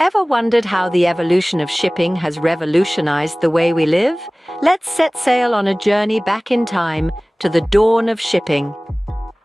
Ever wondered how the evolution of shipping has revolutionized the way we live? Let's set sail on a journey back in time to the dawn of shipping.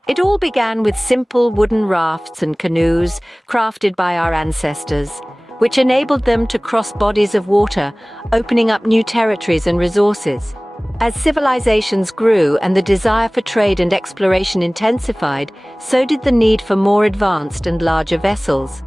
It all began with simple wooden rafts and canoes crafted by our ancestors, which enabled them to cross bodies of water, opening up new territories and resources. As civilizations grew and the desire for trade and exploration intensified, so did the need for more advanced and larger vessels.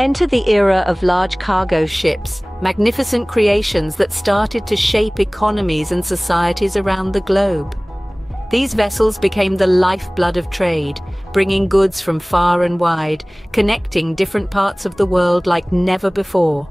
Enter the era of large cargo ships, magnificent creations that started to shape economies and societies around the globe. These vessels became the lifeblood of trade, bringing goods from far and wide, connecting different parts of the world like never before.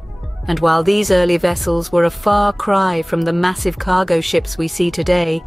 And while these early vessels were a far cry from the massive cargo ships we see today,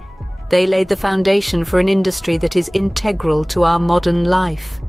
they laid the foundation for an industry that is integral to our modern life.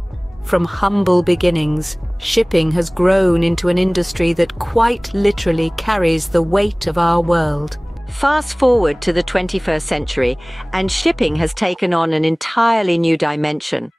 From humble beginnings, shipping has grown into an industry that quite literally carries the weight of our world. Fast forward to the 21st century, and shipping has taken on an entirely new dimension.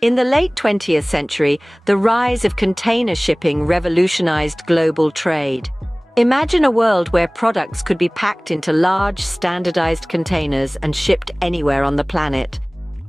In the late 20th century, the rise of container shipping revolutionized global trade. Imagine a world where products could be packed into large, standardized containers and shipped anywhere on the planet.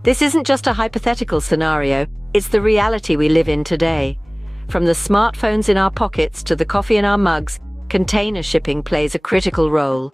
This isn't just a hypothetical scenario, it's the reality we live in today. From the smartphones in our pockets to the coffee in our mugs, container shipping plays a critical role.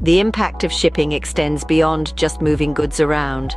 The impact of shipping extends beyond just moving goods around.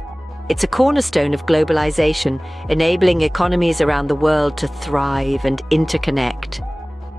It's a cornerstone of globalization, enabling economies around the world to thrive and interconnect.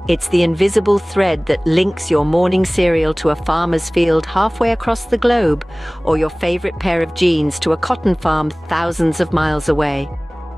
It's the invisible thread that links your morning cereal to a farmer's field halfway across the globe, or your favorite pair of jeans to a cotton farm thousands of miles away.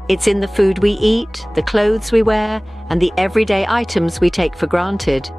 It's in the food we eat, the clothes we wear, and the everyday items we take for granted.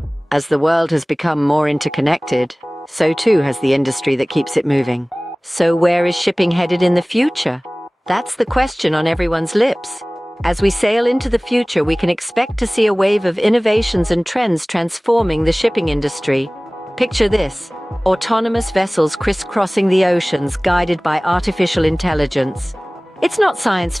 As the world has become more interconnected, so too has the industry that keeps it moving. So where is shipping headed in the future? That's the question on everyone's lips. As we sail into the future, we can expect to see a wave of innovations and trends transforming the shipping industry. Picture this, autonomous vessels crisscrossing the oceans guided by artificial intelligence. It's not science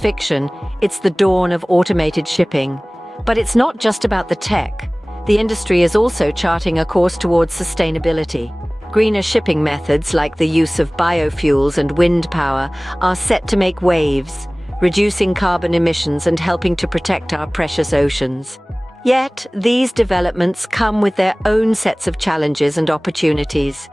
fiction, it's the dawn of automated shipping. But it's not just about the tech. The industry is also charting a course towards sustainability. Greener shipping methods like the use of biofuels and wind power are set to make waves, reducing carbon emissions and helping to protect our precious oceans. Yet, these developments come with their own sets of challenges and opportunities.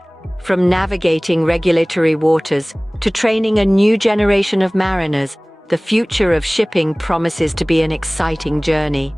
From navigating regulatory waters to training a new generation of mariners, the future of shipping promises to be an exciting journey.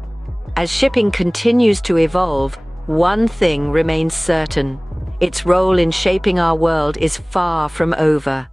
As shipping continues to evolve, one thing remains certain. Its role in shaping our world is far from over.